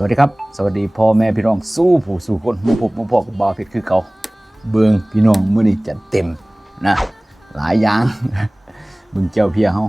สวัสดีครับ สวัสดีพ่อแม่พี่น้องสู้ผู้สู้คนมู่ผมหมู่พ่อกับบาวเพชรคือเขาเบิ้งพี่น้องมื้อนี้จัดเต็มนะหลายอย่างเบิ้งแจ้วเพียเฮา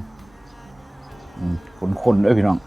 อืมคนด้วยพี่น้อง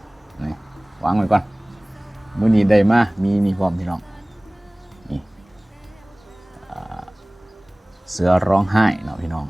นี่วางไว้ก่อนมื้อนี้ได้มามีนี่พร้อมพี่น้องนี่เสือร้องไห้เนาะพี่น้อง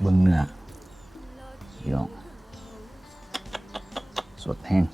เบิ่งเนื้อพี่น้องสดแห้ง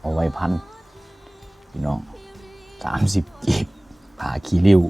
เอาไว้พันพี่น้องสามสิบกีบผ่าขี้ริ้ว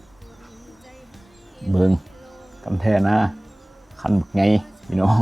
เบิงกำแทนะคันบักไงพี่น้อง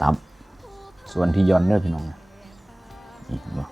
ตับ ส่วนที่ย่อนเด้อพี่น้องนี่เนบ่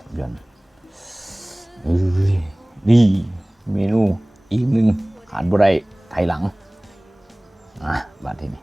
ตับย่อนเอ้ยนี่เมนูอีกหนึ่งขาดบ่ได้ไทยหลังอะบาดทีนี้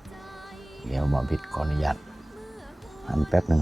เดี๋ยวบอผิดขออนุญาตหันแป๊บหนึ่ง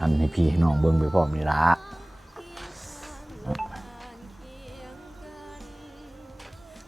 อันให้พี่ให้น้องเบิ่งไปพร้อมนี่ละ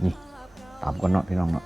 นี่ตามกันเนาะพี่น้องเนาะ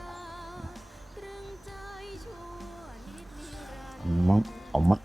มองเอามัก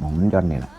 มองมันย้อนนี่แหละ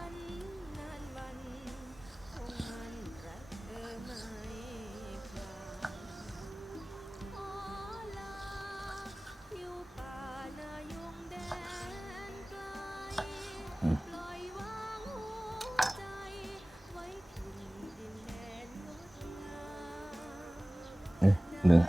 เนื้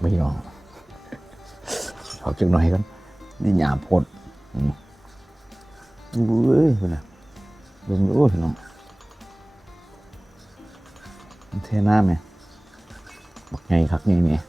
ไม่ยอมขอเจ็งหน่อยกันนี่หยาพดดูเอ้ยนะดูดูน้องเทหน้าไหมบักไงครับไงเนี่ย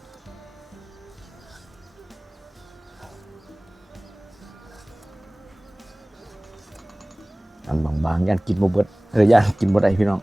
บางๆย่านกินบ่เบิดเออย่านกินบ่ได้พี่น้อง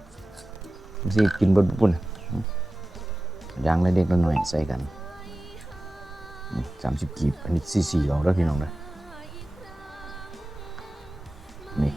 มันสิกินบิดปุ่นย่างเล็กๆน้อยๆใส่กันสามสิบกีบอันนี้สี่สี่เอาแล้วพี่น้องนะนี่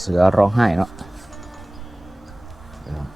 เสือร้องไห้เนาะพี่น้อง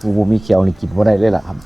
ผู้บ่มีเขียวนี่กินบ่ได้เลยล่ะครับ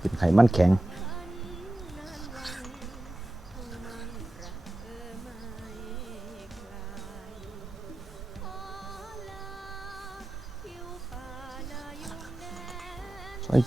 เป็นไขมันแข็ง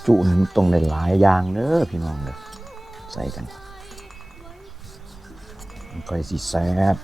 จุนี่นตรงในหลายอย่างเด้อพี่น้องเด้อใส่กันค่อยสิแซ่บ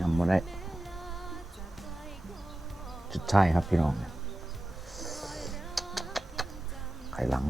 ยำมาได้จุดใช่ครับพี่น้องไข่หลัง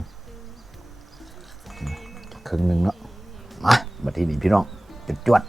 ครึ่งหนึ่งเนาะมาบัดทีนี้พี่น้องจุดจวด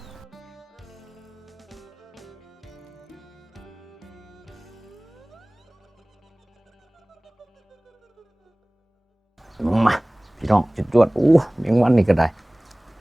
พี่น้องจุดจวดอู้เมียงวันนี่ก็ได้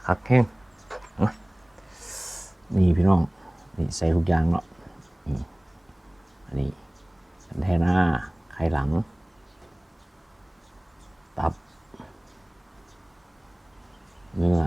คักแห้งนะนี่พี่น้องนี่ใส่ทุกอย่างเนาะนี่อันนี้อันหน้าไข่หลัง ตับ เนื้อ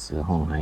เสือห้องให้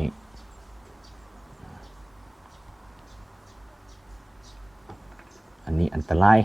อันนี้อันตราย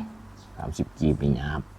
สามสิบกีบนี่หยาบ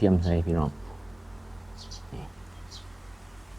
ทียมใส่พี่น้องนี่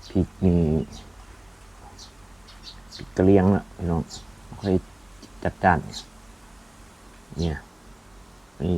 พริกนี่พริกกระเลียงนะพี่น้องค่อยจัดจานเนี่ยนี่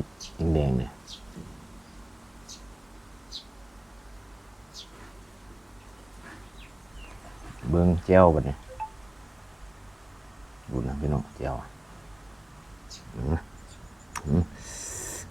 แดงๆเนี่ยเบิ้งเจ้วบัดเนี่ยดูนะพี่น้องเจ้วอะอืม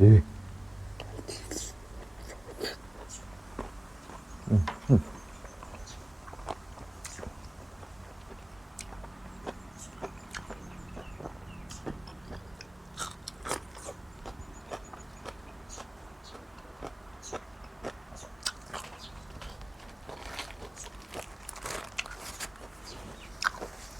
อืม เฮ้ย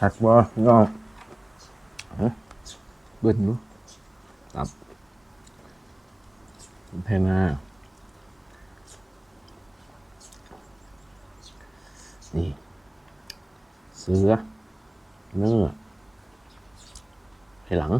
หักบ่น้องฮะ เบิ้ลดูตับแพนานี่ เสือ เนื้อไอหลัง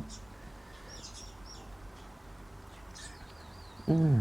อืม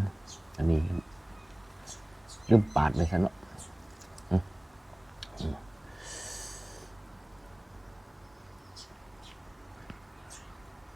อันนี้ลืมปาดไปซะเนาะอืมอืม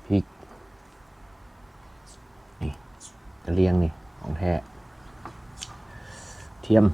พริก นี่ กระเลียงนี่ของแท้เทียม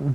ขอ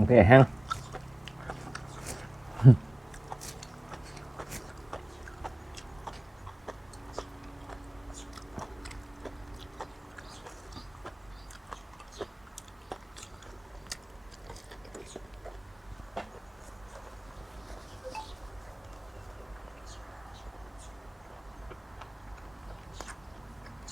ง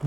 ตั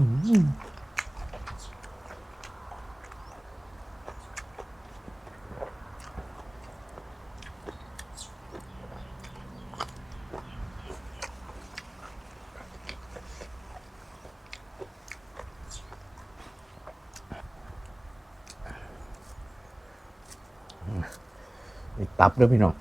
บเด้วยพี่น้อง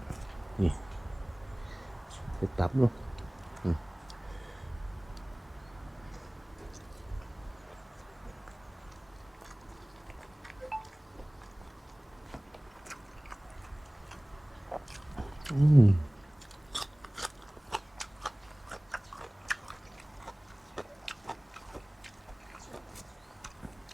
นี่ไปตับด้วย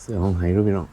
เสื้อของไหรู้พี่น้อง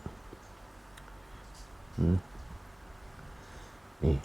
นี่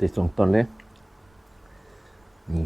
ติดสองตนเลย นี่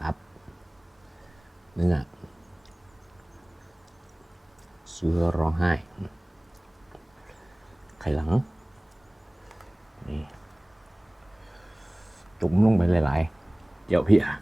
ตับเนื้อเสือร้องไห้ ไข่หลัง นี่ จุ่มลงไปหลาย ๆ เดี๋ยวพี่อะ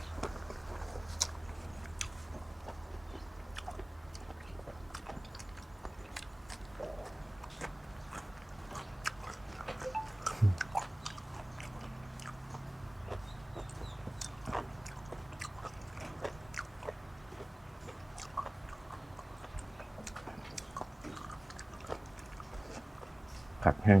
ขัดแห้ง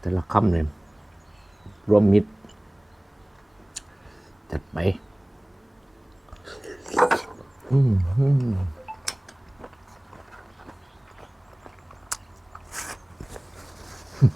แต่ละคำเนี่ยรวมมิตรจัดไป อืม กระ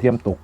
เทียมตก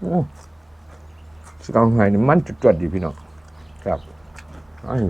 โอ้สกองไห้นี่มันจุดๆดีพี่น้อง ครับอ้าย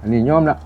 อันนี้ย่อมละ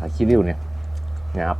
หา ขี้ริ้วเนี่ยนี่ยครับ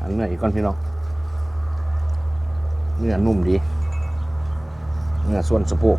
อันเนื้ออีกก้อนพี่น้องเนื้อนุ่มดีเนื้อส่วนสะโพก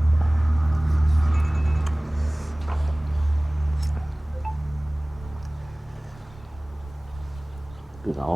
คือเอา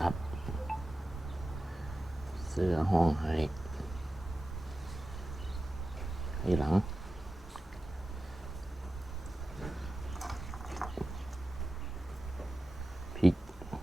ครับ เสื้อห้องให้ให้หลัง พริก โอ้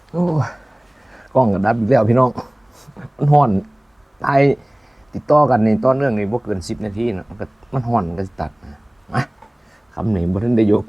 ย กล้องกับดับอีกแล้วพี่น้อง มันห่อนไอติดต่อกันในตอนเรื่องนี้บ่เกินสิบนาทีนะมันก็มันห่อนมันก็สิตัดนะคำไหนบ่ทันได้ยก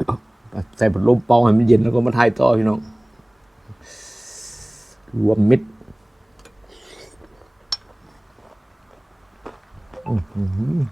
ใส่พัดลมเป่าให้มันเย็นแล้วก็มาถ่ายต่อพี่น้อง รวมมิตรอื้อ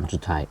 อนสุดท้าย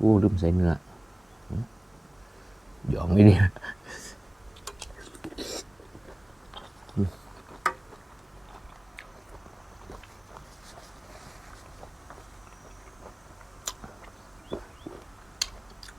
อู้ลืมใส่เนื้ออืมหยองไม่ดี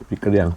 พริกกระเดียง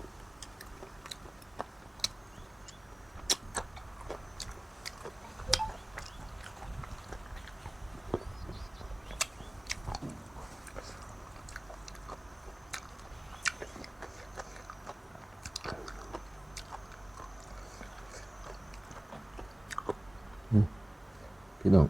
พี่น้อง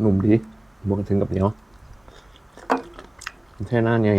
หนุ่มดีบวกถึงกับเหนียวแค่หน้าไง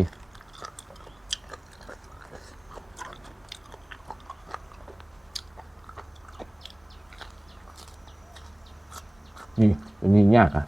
นี่อันนี้ยากอะ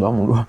ยากลองมึงดูเอา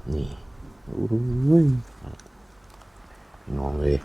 นกึดๆดีพี่น้องด้วยงับ นี่อุ้ยนองเลย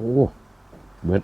โอ้เบิด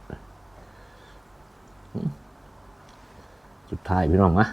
สุดท้ายพี่น้องนะ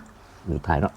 สุดท้ายเนาะ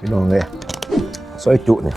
พี่น้องเลยซอยจุเนี่ย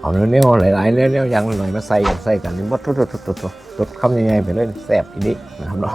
เอาเนื้อเนี้ยหลายๆเนื้อเนี่ยยังหน่อยมาใส่กันใส่กันนี่วัดทุดๆๆๆตดคำยังไงไปเลยแซ่บอีนี้นะครับเนาะ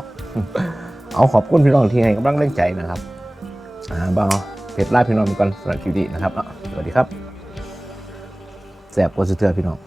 เอาขอบคุณพี่น้องที่ให้กำลังแรงใจนะครับอ่าบ้าเพจไลฟ์พี่น้องไปก่อนสำหรับคลิปนี้นะครับเนาะสวัสดีครับแซ่บกว่าสุดเทือพี่น้อง